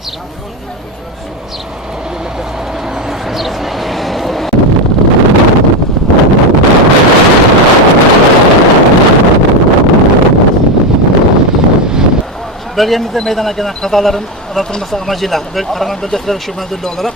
Bölgemizde meydana gelen kazaların azaltılması amacıyla Böl Karaman Bölge Trafik Şube Müdürlüğü olarak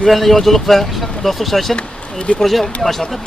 güvenli yolculuk ve dostluk için e, bir proje başlattık.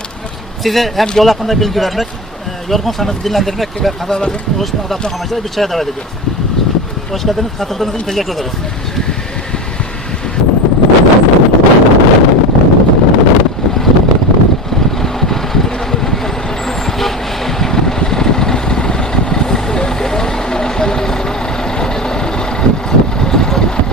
Size hem yol hakkında bilgi vermek, e, yorgunsanız dinlendirmek ve kazaların oluşumunu azaltmak amacıyla bir çaya davet ediyoruz. Hoş geldiniz, katıldığınız için teşekkür ederiz.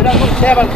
Biraz şeye bak.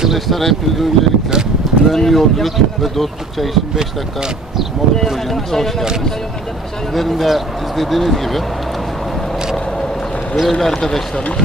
Arkadaşlar hepinize öncelikle güvenli yolculuk ve dostluk çay için 5 dakika mola projemize hoş geldiniz. Sizlerin de izlediğiniz gibi. Görevli arkadaşlarımız.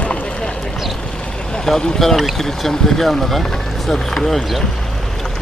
Kağıdın Karabekir ilçemize gelmeden kısa bir süre önce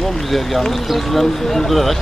yol güzergahında sürücülerimizi durdurarak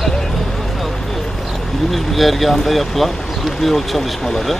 ilimiz güzergahında yapılan gübre yol çalışmaları,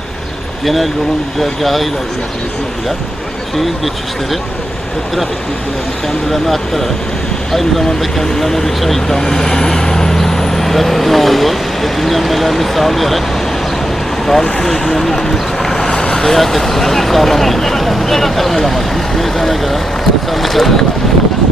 genel yolun güzergahıyla ilgili bilgiler, şehir geçişleri ve trafik bilgilerini kendilerine aktararak aynı zamanda kendilerine bir çay ikramında bulunup trafik yoğunluğu ve dinlenmelerini sağlayarak sağlıklı ve güvenli bir seyahat etmelerini sağlamak. Burada temel amacımız meydana gelen hasarlı kazalar,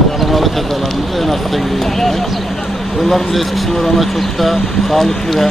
yaralamalı kazalarımızı en az seviyeye indirmek. Yollarımız eskisi orana çok daha sağlıklı ve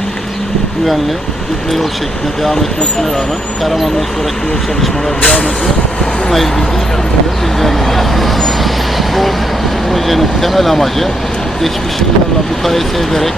güvenli, düble yol şeklinde devam etmesine rağmen Karaman'dan sonraki yol çalışmaları devam ediyor. Bununla ilgili de. Bu projenin temel amacı geçmiş yıllarla mukayese ederek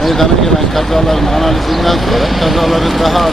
meydana gelen kazaların analizinden sonra kazaları daha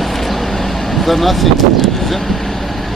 da nasıl gittiğimizin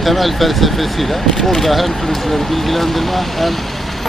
temel felsefesiyle burada hem sürücüleri bilgilendirme hem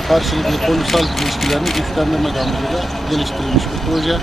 karşılıklı polisal ilişkilerini güçlendirmek amacıyla geliştirilmiş bir proje.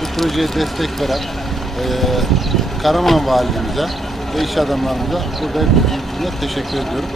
Bu projeye destek veren eee Karaman Valimize ve iş adamlarımıza burada hepinize teşekkür ediyorum.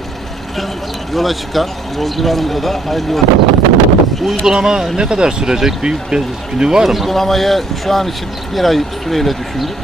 Tüm yola çıkan yolcularımıza da hayırlı yolculuklar. Bu uygulama ne kadar sürecek? Büyük bir günü var mı? Uygulamayı şu an için bir ay süreyle düşündük.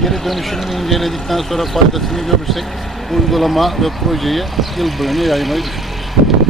Geri dönüşümünü inceledikten sonra faydasını görürsek bu uygulama ve projeyi yıl boyunca yaymayı düşünüyoruz.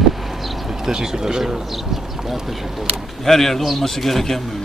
Peki, teşekkürler. Ben teşekkür ederim. her yerde olması gereken bir.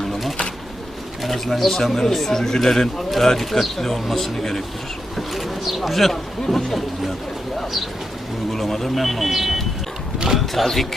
En azından insanların, sürücülerin daha dikkatli olmasını gerektirir. Güzel. Yani, uygulamada memnun oldum. trafik,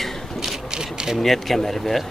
emniyet kemeri ve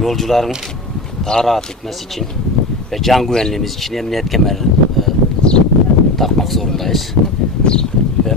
yolcuların daha rahat etmesi için ve can güvenliğimiz için emniyet kemeri e, takmak zorundayız. Ve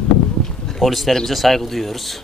polislerimize saygı duyuyoruz.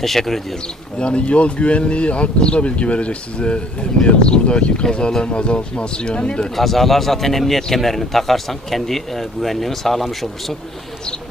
Teşekkür ediyorum. Yani yol güvenliği hakkında bilgi verecek size emniyet buradaki kazaların azaltması yönünde. Kazalar zaten emniyet kemerini takarsan kendi e, güvenliğini sağlamış olursun.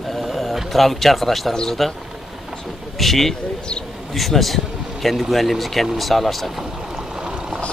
E, trafikçi arkadaşlarımıza da bir şey düşmez. Kendi güvenliğimizi kendimiz sağlarsak.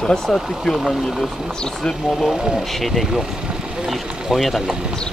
Kaç saatlik yoldan geliyorsunuz? Size bir mola oldu mu? şeyde yok. Bir Konya'dan geliyoruz.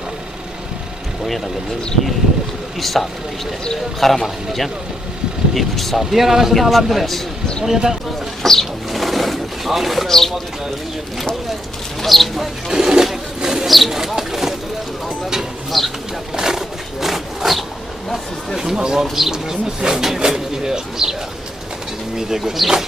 Konya'dan geliyoruz. Bir, bir saat işte. Karaman'a gideceğim. Bir buçuk saat. Diğer araçları alabiliriz. Oraya da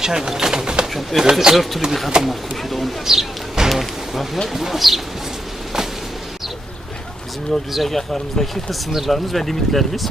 çay var. Çok örtü, örtülü bir kadın var köşede onu. Bizim yol güzergahlarımızdaki hız sınırlarımız ve limitlerimiz.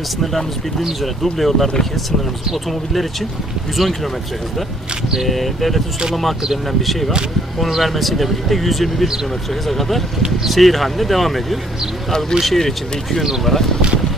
Hız sınırlarımız bildiğiniz üzere duble yollardaki hız sınırımız otomobiller için 110 km hızda. Ee, devletin sollama hakkı denilen bir şey var. Onu vermesiyle birlikte 121 km hıza kadar seyir halinde devam ediyor. Tabi bu şehir içinde iki yönlü olarak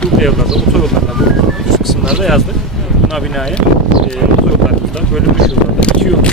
duble yollarda, otoyollarda bu üst kısımlarda yazdık. Buna binaen e, otoyollarımızda, bölünmüş yollarda, iki yollu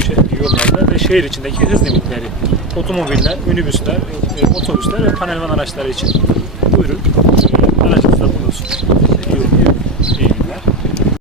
yollarda ve şehir içindeki hız limitleri otomobiller, minibüsler, e, otobüsler ve panelvan araçları için. Buyurun, aracınızda bulunsun. İyi, iyi, iyi.